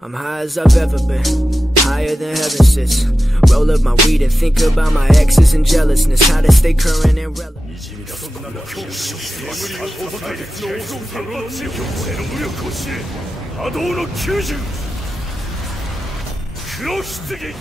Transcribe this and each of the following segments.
I'm high as I've ever been, higher than heaven sits. Roll up my weed and think about my exes and jealousness, how to stay current and relevant. 煙がそんな狂気の煙が飛ぶ鉄の王太郎の強制の無力を知れ波動の90黒棺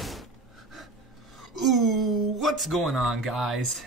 Ooh, what's going on, guys?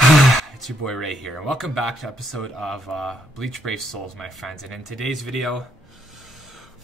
it's your boy Ray here, and welcome back to episode of uh, Bleach Brave Souls, my friends. And in today's video,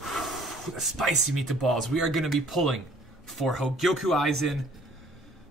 the spicy meatballs, we are going to be pulling for Hogyoku Aizen,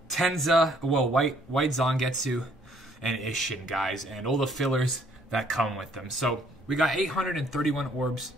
Tensa, well, White White Zangetsu, and Isshin, guys, and all the fillers that come with them. So we got 831 orbs.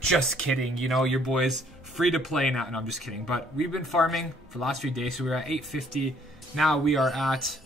Just kidding, you know, your boys free to play now. No, I'm just kidding. But we've been farming for the last few days, so we are at 850. Now we are at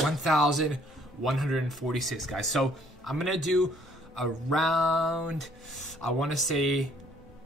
1,146, guys. So I'm gonna do around, I want to say,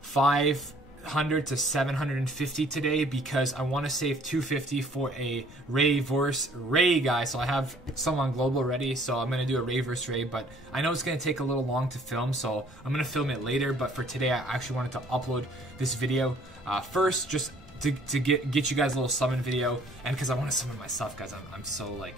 500 to 750 today because I want to save 250 for a Ray verse Ray, guy. So I have some on global ready, so I'm gonna do a Ray verse Ray. But I know it's gonna take a little long to film, so I'm gonna film it later. But for today, I actually wanted to upload this video uh, first, just to, to get get you guys a little summon video, and because I want to summon myself, guys. I'm I'm so like.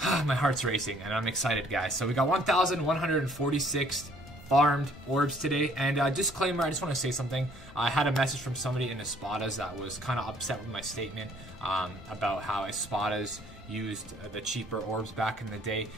my heart's racing and I'm excited, guys. So we got 1,146 farmed orbs today. And uh, disclaimer, I just want to say something. I had a message from somebody in Espadas that was kind of upset with my statement um, about how Espadas used uh, the cheaper orbs back in the day.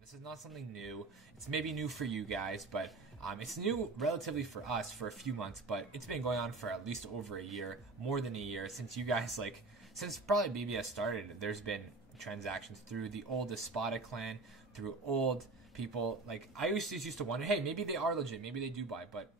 This is not something new. It's maybe new for you guys, but um, it's new relatively for us for a few months, but it's been going on for at least over a year, more than a year, since you guys like, since probably BBS started. There's been transactions through the old Espada clan, through old people. Like I used to used to wonder, hey, maybe they are legit, maybe they do buy, but.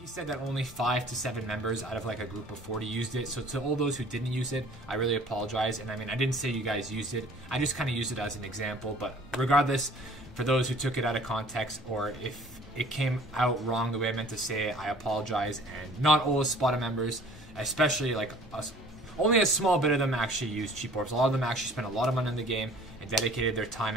He said that only five to seven members out of like a group of 40 used it. So to all those who didn't use it, I really apologize. And I mean, I didn't say you guys used it. I just kind of used it as an example. But regardless, for those who took it out of context or if it came out wrong the way I meant to say it, I apologize. And not all Espada members, especially like us, only a small bit of them actually use cheap orbs. A lot of them actually spent a lot of money in the game and dedicated their time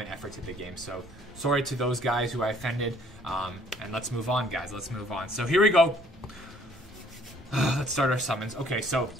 and effort to the game. So sorry to those guys who I offended. Um, and let's move on, guys. Let's move on. So here we go. let's start our summons. Okay, so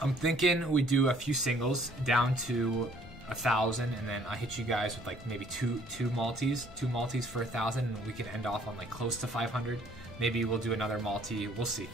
I'm thinking we do a few singles down to a thousand, and then I hit you guys with like maybe two two multis, two multis for a thousand, and we can end off on like close to 500. Maybe we'll do another multi. We'll see.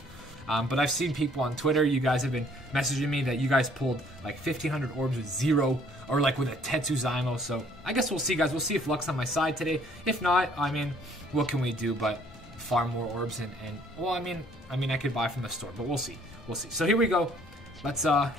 Um, but I've seen people on Twitter, you guys have been messaging me that you guys pulled like 1500 orbs with zero or like with a Tetsuzaemon. So I guess we'll see, guys. We'll see if luck's on my side today. If not, I mean, what can we do but farm more orbs and, and well, I mean, I mean, I could buy from the store, but we'll see. We'll see. So here we go. Let's uh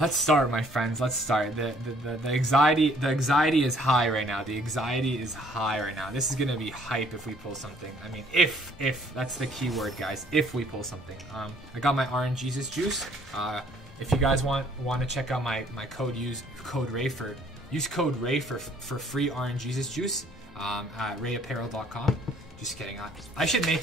Let's start, my friends. Let's start. The, the, the, the, anxiety the anxiety is high right now. The anxiety is high right now. This is gonna be hype if we pull something. I mean, if if that's the key word, guys. If we pull something. Um, I got my RNGesus juice. Uh, if you guys want want to check out my my code, use code Ray for use code Ray for for free RNGesus juice um, at RayApparel.com. Just kidding. I, I should make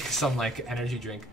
some like energy drink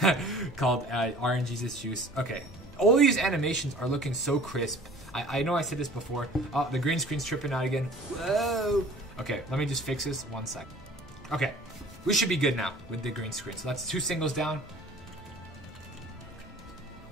called uh, RNGesus juice. Okay, all these animations are looking so crisp. I, I know I said this before. Oh, the green screen's tripping out again. Whoa. Okay, let me just fix this one sec. Okay, we should be good now with the green screen. So that's two singles down.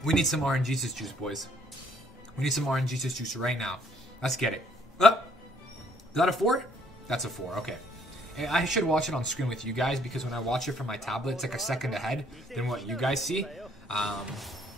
We need some RNGesus juice, boys. We need some RNGesus juice right now. Let's get it. Uh, is that a four? That's a four, okay. I should watch it on screen with you guys because when I watch it from my tablet, it's like a second ahead than what you guys see. Um,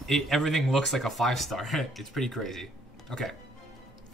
it, everything looks like a five star. it's pretty crazy. Okay,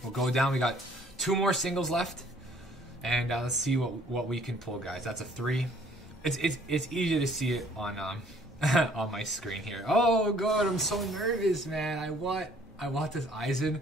we'll go down. We got two more singles left, and uh, let's see what what we can pull, guys. That's a three. It's it's it's easy to see it on um on my screen here. Oh god, I'm so nervous, man. I want I want this Aizen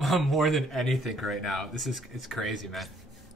more than anything right now. This is it's crazy, man.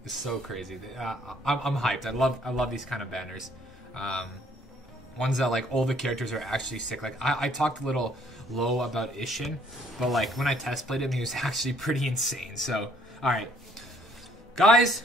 It's so crazy. Uh, I'm, I'm hyped. I love I love these kind of banners. Um, ones that like all the characters are actually sick. Like I, I talked a little low about Isshin, but like when I test played him, he was actually pretty insane. So all right, guys,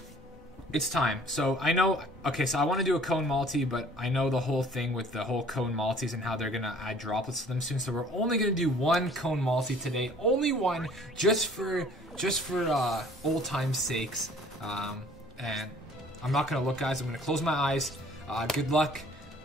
it's time. So I know. Okay, so I want to do a Kon multi, but I know the whole thing with the whole Kon multis and how they're gonna add droplets to them soon. So we're only gonna do one Kon multi today, only one, just for just for uh, old times' sakes. Um, and I'm not gonna look, guys. I'm gonna close my eyes. Uh, good luck.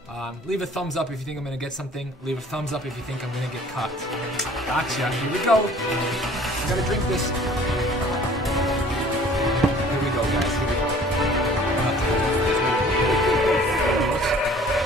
Um, leave a thumbs up if you think I'm gonna get something. Leave a thumbs up if you think I'm gonna get cucked. Gotcha. Here we go. I gotta drink this. Here we go, guys. Here we go.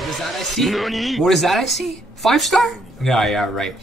What is that I see? What is that I see? Five star? Yeah, yeah, right.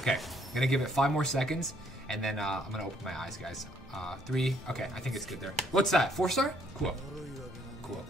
Okay, I'm gonna give it five more seconds, and then uh, I'm gonna open my eyes, guys. Uh, three. Okay, I think it's good there. What's that? Four star? Cool. Cool.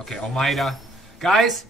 Okay, Omaeda. Guys,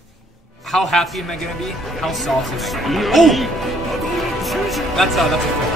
how happy am I gonna be? How salty am I gonna be? Oh! That's a, that's a four.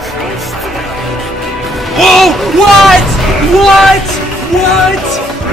Whoa! What? What? What?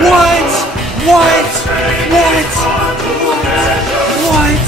What? What? What? What?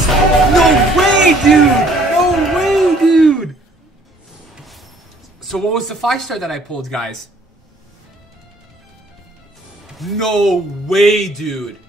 No way, dude! So what was the five star that I pulled, guys? No way, dude.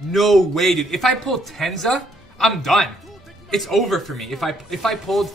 No way, dude. If I pull Tensa, I'm done. It's over for me. If I if I pulled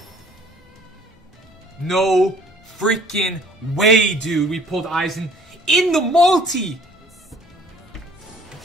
No freaking way, dude. We pulled Aizen in the multi.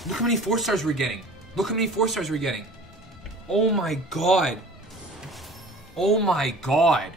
Look how many four stars we're getting. Look how many four stars we're getting. Oh my god. Oh my god.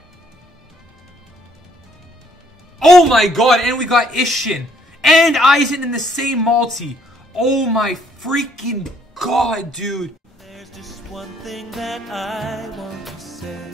Oh my god, and we got Isshin and Aizen in the same multi. Oh my freaking god, dude. There's just one thing that I want to say.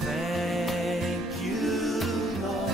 Thank you, Lord.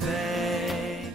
Thank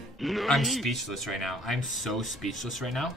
I'm speechless right now. I'm so speechless right now.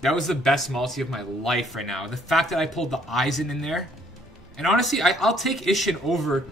That was the best multi of my life right now. The fact that I pulled the Aizen in there. And honestly, I, I'll take Isshin over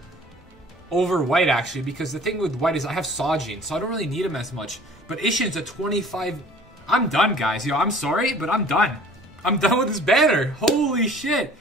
over White actually, because the thing with White is I have Sajin, so I don't really need him as much. But Isshin's a 25. I'm done, guys. Yo, I'm sorry, but I'm done. I'm done with this banner. Holy shit.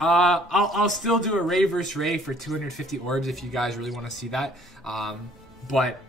Uh, I'll, I'll still do a Ray vs. Ray for 250 orbs if you guys really want to see that. Um, but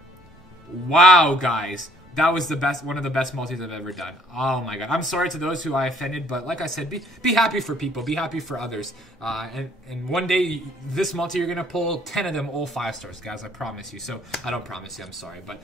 wow, guys, that was the best, one of the best multis I've ever done. Oh my god, I'm sorry to those who I offended, but like I said, be be happy for people, be happy for others, uh, and and one day this multi you're gonna pull 10 of them all five stars, guys. I promise you. So I don't promise you, I'm sorry, but.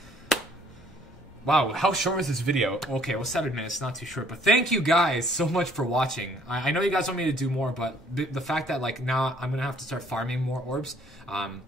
Wow, how short was this video? Okay, well, seven minutes, not too short. But thank you guys so much for watching. I, I know you guys want me to do more, but the, the fact that like now I'm gonna have to start farming more orbs, um,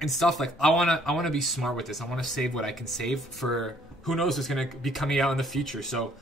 and stuff like I wanna I wanna be smart with this. I wanna save what I can save for who knows what's gonna be coming out in the future. So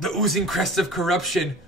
the oozing crest of corruption.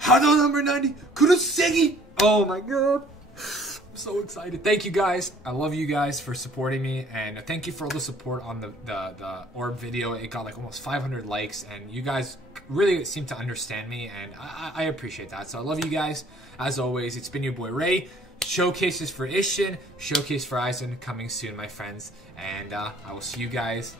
Hado number 90, Kurohitsugi! Oh my god. I'm so excited. Thank you guys. I love you guys for supporting me and thank you for all the support on the, the, the orb video. It got like almost 500 likes and you guys really seem to understand me and I, I appreciate that. So I love you guys. As always, it's been your boy Ray. Showcases for Isshin, showcase for Aizen coming soon, my friends. And uh, I will see you guys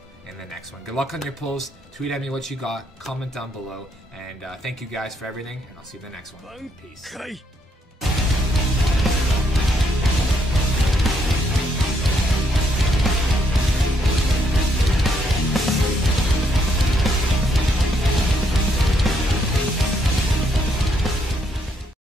in the next one. Good luck on your pulls. Tweet at me what you got. Comment down below. And uh, thank you guys for everything. And I'll see you in the next one. Peace.